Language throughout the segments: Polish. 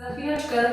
Za chwileczkę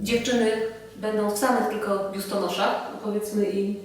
dziewczyny będą w samych tylko biustonoszach, powiedzmy i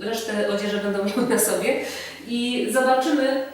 resztę odzieży będą miały na sobie i zobaczymy,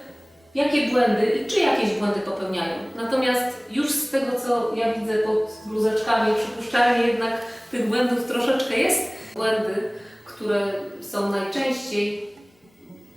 jakie błędy i czy jakieś błędy popełniają. Natomiast już z tego, co ja widzę pod bluzeczkami, przypuszczalnie jednak tych błędów troszeczkę jest. Błędy, które są najczęściej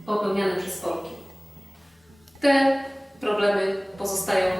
popełniane przez Polki. Te problemy pozostają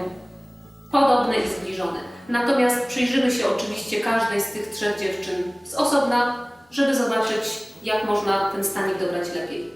podobne i zbliżone. Natomiast przyjrzymy się oczywiście każdej z tych trzech dziewczyn z osobna, żeby zobaczyć, jak można ten stanik dobrać lepiej.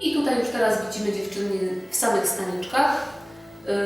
I tutaj już teraz widzimy dziewczyny w samych staniczkach,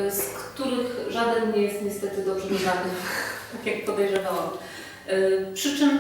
y, z których żaden nie jest niestety dobrze dobrany, tak jak podejrzewałam. Y, Przy czym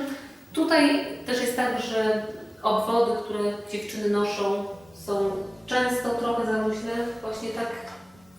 tutaj też jest tak, że obwody, które dziewczyny noszą, są często trochę za luźne, właśnie tak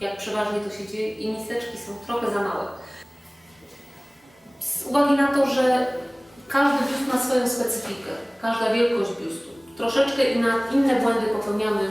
jak przeważnie to się dzieje, i miseczki są trochę za małe. Z uwagi na to, że każdy biust ma swoją specyfikę, każda wielkość biustu. Troszeczkę inne błędy popełniamy,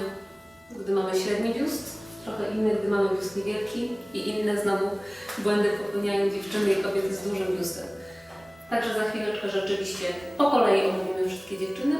gdy mamy średni biust, trochę inne, gdy mamy biust niewielki i inne znowu błędy popełniają dziewczyny i kobiety z dużym biustem. Także za chwileczkę rzeczywiście po kolei omówimy wszystkie dziewczyny.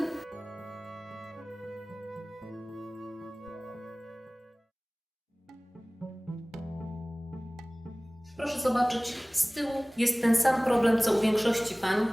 Proszę zobaczyć, z tyłu jest ten sam problem, co u większości pań,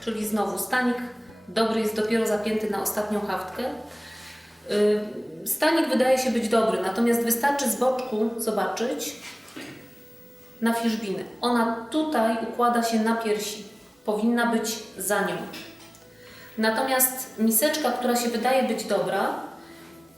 czyli znowu stanik dobry jest dopiero zapięty na ostatnią haftkę. Yy, Stanik wydaje się być dobry, natomiast wystarczy z boczku zobaczyć na fiszbinę. Ona tutaj układa się na piersi, powinna być za nią. Natomiast miseczka, która się wydaje być dobra,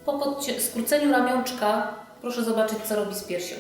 po skróceniu ramionczka, proszę zobaczyć, co robi z piersią.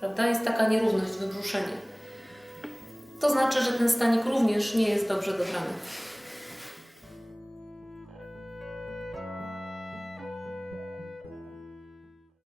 Prawda? Jest taka nierówność, wybrzuszenie. To znaczy, że ten stanik również nie jest dobrze dobrany.